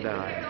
die.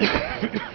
Yeah.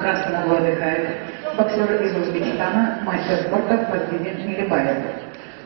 углу отдыхает боксер из Узбекистана, мастер спорта Фаздинин Милибаев.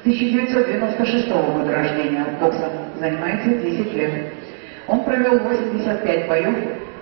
1996 года рождения. Боксом занимается 10 лет. Он провел 85 боев,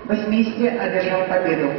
в 80 одержал победу.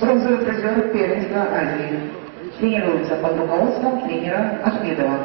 Бронзовый призер первенства Азии. Тренируется под руководством тренера Ахмедова.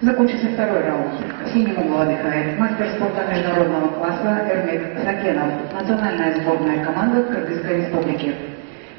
Закончился второй раунд. В синем углу отдыхает мастер спорта международного класса Эрмек Сакенов, национальная сборная команда Кыргызской Республики.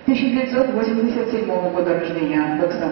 1987 года рождения боксом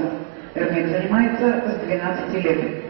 Эрмек занимается с 12 лет.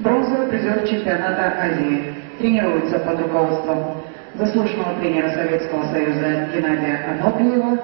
Бронзовый призер чемпионата Азии. Тренируется под руководством заслуженного тренера Советского Союза Геннадия Аноплиева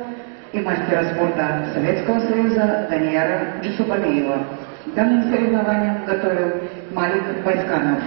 и мастера спорта Советского Союза Данияра Джисубалиева. Данным соревнованием готовил Малик Байсканов.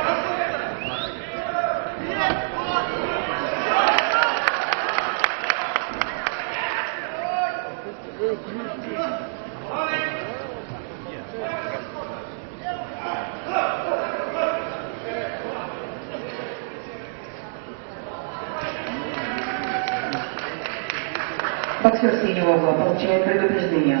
Боксер синего угла получает предупреждение.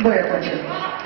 Voy a continuar.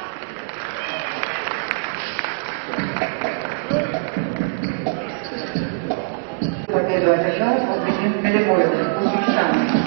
Mesajlar, o benim elim oyunu, uzun sanırım.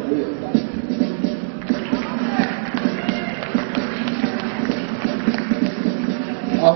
Thank you.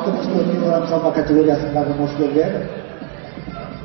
faptul că noi nu am salvat categoria să facă moșterile,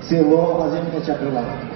se vor azi în.